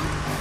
game.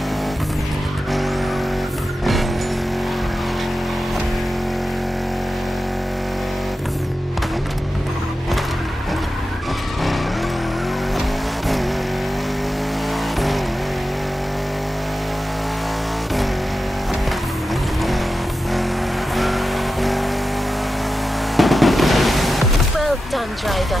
Driver.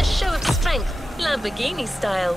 A show of strength, Lamborghini style.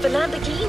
have a Lamborghini.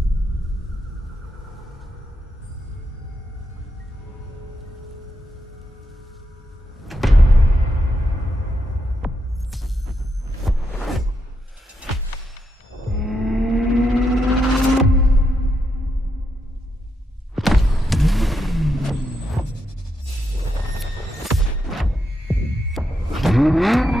Mm-hmm.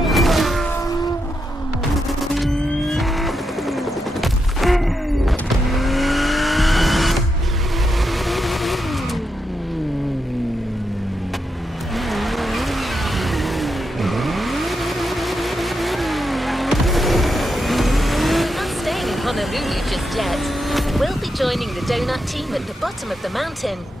Mountain.